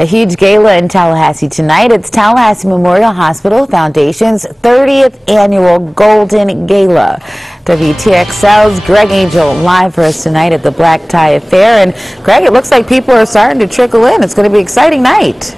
A huge gala in Tallahassee tonight. It's Tallahassee Memorial Hospital Foundation's 30th annual Golden Gala. WTXL's Greg Angel live for us tonight at the Black Tie Affair. And Greg, it looks like people are starting to trickle in. It's going to be an exciting night.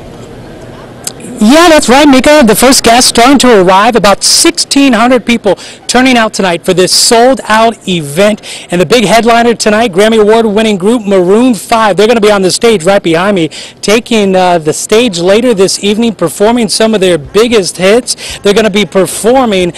Yeah, that's right, Mika. The first guests starting to arrive. About 1,600 people turning out tonight for this sold-out event. And the big headliner tonight, Grammy Award-winning group Maroon 5. They're going to be on the stage right behind me, taking uh, the stage later this evening, performing some of their biggest hits. They're going to be performing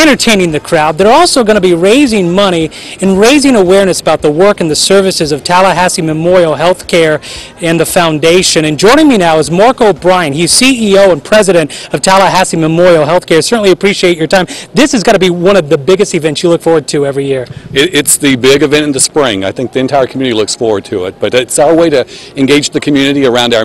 entertaining the crowd. They're also going to be raising money and raising awareness about the work and the services of Tallahassee Memorial Healthcare and the foundation. And joining me now is Mark O'Bryant. He's CEO and president of Tallahassee Memorial Healthcare. Certainly appreciate your time. This is going to be one of the biggest events you look forward to every year. it's the big event in the spring. I think the entire community looks forward to it. But it's our way to engage the community around our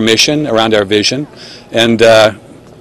mission, around our vision, and uh,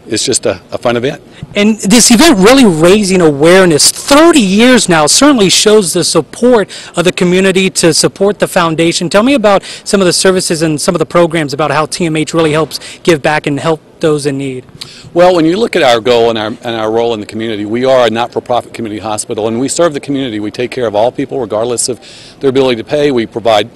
it's just a, a fun event. And this event really raising awareness 30 years now certainly shows the support of the community to support the foundation. Tell me about some of the services and some of the programs about how TMH really helps give back and help those in need. Well, when you look at our goal and our, and our role in the community, we are a not-for-profit community hospital and we serve the community. We take care of all people regardless of their ability to pay. We provide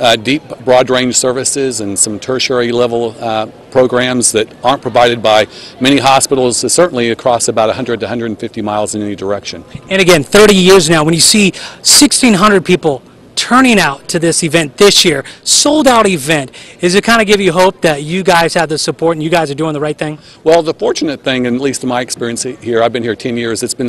uh, deep, broad range services and some tertiary level uh, programs that aren't provided by many hospitals, certainly across about 100 to 150 miles in any direction. And again, 30 years now, when you see 1,600 people turning out to this event this year, sold out event. Is it kind of give you hope that you guys have the support and you guys are doing the right thing? Well, the fortunate thing, at least in my experience here, I've been here 10 years, it's been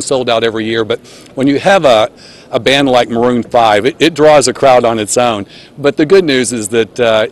sold out every year, but when you have a, a band like Maroon 5, it, it draws a crowd on its own. But the good news is that uh,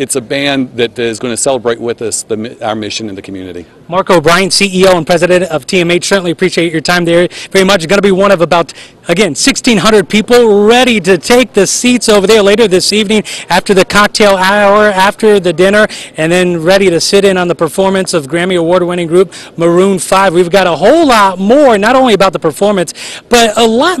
it's a band that is going to celebrate with us the, our mission in the community. Mark O'Bryant, CEO and President of TMH, certainly appreciate your time there very much. Going to be one of about, again, 1,600 people ready to take the seats over there later this evening after the cocktail hour, after the dinner, and then ready to sit in on the performance of Grammy Award-winning group Maroon 5. We've got a whole lot more, not only about the performance, but a lot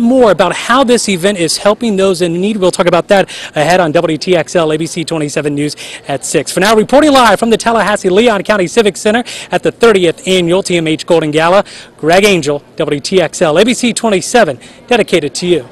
more about how this event is helping those in need. We'll talk about that ahead on WTXL ABC 27 News at 6. For now, reporting live from the Tallahassee Leon County Civic Center at the 30th Annual TMH Golden Gala. Greg Angel, WTXL, ABC 27, dedicated to you.